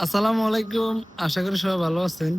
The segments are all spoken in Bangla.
আসসালামু আলাইকুম। আশা করি সবাই ভালো আছেন।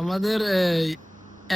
আমাদের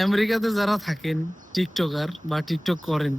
আমেরিকাতে যারা থাকেন, টিকটকার বা টিকটক করেন,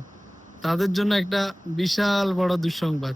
তাদের জন্য একটা বিশাল বড় দুঃসংবাদ।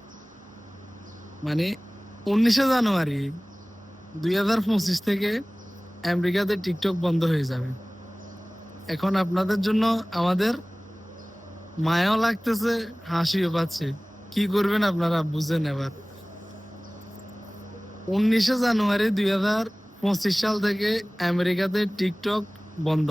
মানে উনিশে জানুয়ারি দুই হাজার পঁচিশ থেকে আমেরিকাতে টিকটক বন্ধ হয়ে যাবে। এখন আপনাদের জন্য আমাদের মায়াও লাগতেছে, হাসিও পাচ্ছে। কি করবেন আপনারা, বুঝেন এবার। উনিশে জানুয়ারি দুই হাজার পঁচিশ সাল থেকে আমেরিকাতে টিকটক বন্ধ।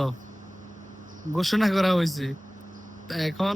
ঘোষণা করা হয়েছে। এখন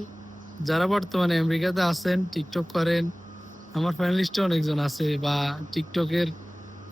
যারা বর্তমানে আমেরিকাতে আছেন, টিকটক করেন, আমার ফ্রেন্ড লিস্টে অনেকজন আছে বা টিকটকের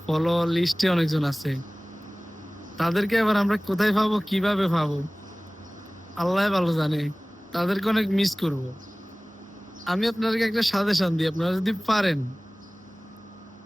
ফলো লিস্টে অনেকজন আছে। তাদেরকে এবার আমরা কোথায় পাবো, কীভাবে পাবো? আল্লাহ ভালো জানে। তাদেরকে অনেক মিস করব। আমি আপনাদেরকে একটা সাজেশন দিই, আপনারা যদি পারেন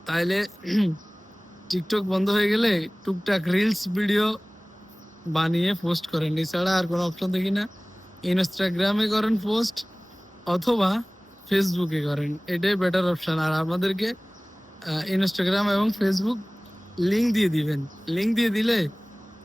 তাইলে টিকটক বন্ধ হয়ে গেলে টুকটাক রিলস ভিডিও বানিয়ে পোস্ট করেন। এছাড়া আর কোনো অপশন দেখি না। ইনস্টাগ্রামে করেন পোস্ট অথবা ফেসবুকে করেন। এটাই বেটার অপশান আর আমাদেরকে ইনস্টাগ্রাম এবং ফেসবুক লিঙ্ক দিয়ে দিবেন। লিঙ্ক দিয়ে দিলে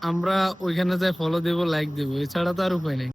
আমরা ওইখানে যাই ফলো দেবো লাইক দেবো। এছাড়া তো আর উপায় নেই।